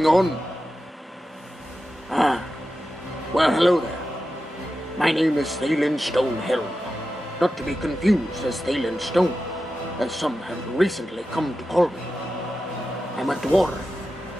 thing on. Ah, well, hello there. My name is Thaylin Stonehelm, not to be confused as Thaylin Stone, as some have recently come to call me. I'm a dwarf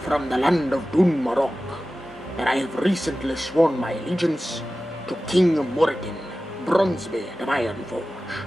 from the land of Dun Morogh, and I have recently sworn my allegiance to King Moradin, Bronzebeard of Ironforge.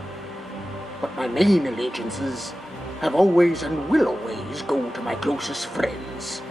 But my main allegiances have always and will always go to my closest friends,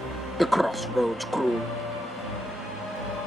the Crossroads crew.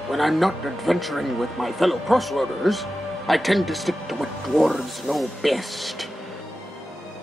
When I'm not adventuring with my fellow crossroaders, I tend to stick to what dwarves know best.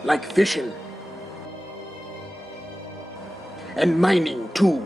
Like fishing. And mining, too.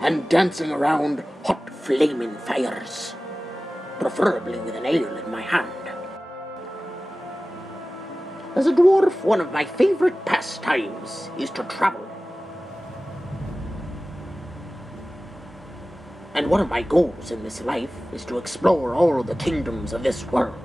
And dancing around hot flaming fires. Preferably with an ale in my hand. As a dwarf, one of my favorite pastimes is to travel. And one of my goals in this life is to explore all the kingdoms of this world.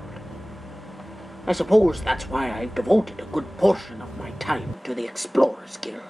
I suppose that's why I've devoted a good portion of my time to the Explorers Guild.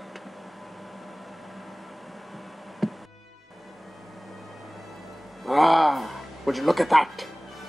Ah, would you look at that?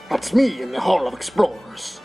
That's me in the Hall of Explorers.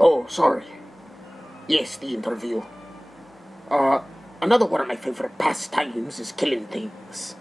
Oh, sorry. Yes, the interview. Uh, another one of my favorite pastimes is killing things.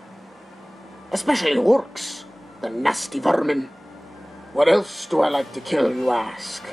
Especially orcs, the nasty vermin. What else do I like to kill, you ask?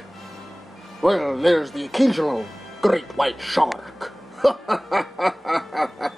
Well, there's the occasional great white shark.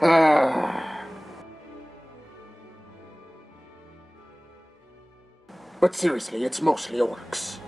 Ah. But seriously, it's mostly orcs.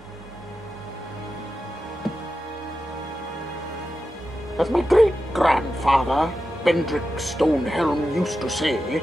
As my great grandfather, Bendrick Stonehelm, used to say,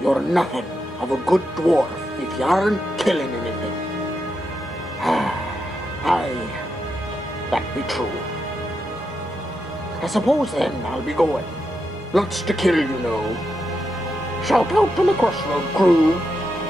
you're nothing of a good dwarf if you aren't killing anything. Aye, that be true. I suppose then I'll be going. Lots to kill, you know. Shout out to the crossroad crew.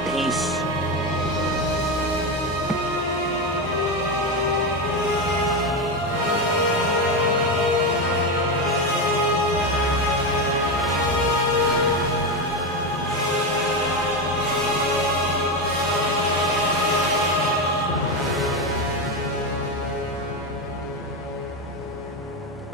Peace.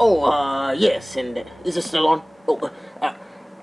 Oh, uh, yes, and is it still on? Oh, uh,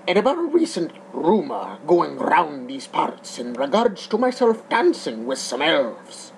and about a recent rumor going round these parts in regards to myself dancing with some elves.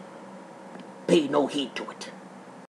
Pay no heed to it.